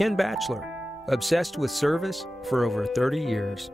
Ken Batchelor, obsessed with service for over 30 years.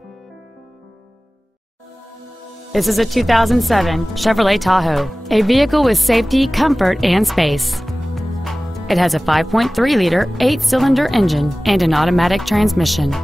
This is a 2007 Chevrolet Tahoe, a vehicle with safety, comfort, and space. It has a 5.3-liter, eight-cylinder engine and an automatic transmission.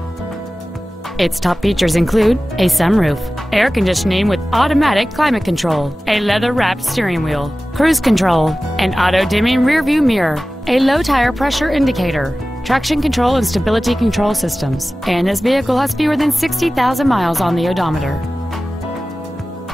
Its top features include a sunroof, air conditioning with automatic climate control, a leather-wrapped steering wheel, cruise control, an auto-dimming rearview mirror, a low-tire pressure indicator, traction control and stability control systems, and this vehicle has fewer than 60,000 miles on the odometer.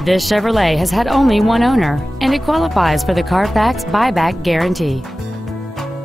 This Chevrolet has had only one owner, and it qualifies for the Carfax buyback guarantee.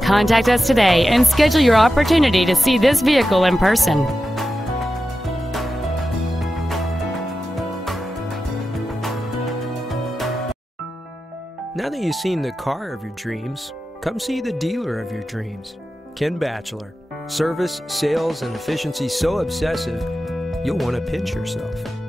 Contact us today and schedule your opportunity to see this vehicle in person. Now that you've seen the car of your dreams, come see the dealer of your dreams, Ken Batchelor. Service, sales, and efficiency so obsessive, you'll want to pinch yourself.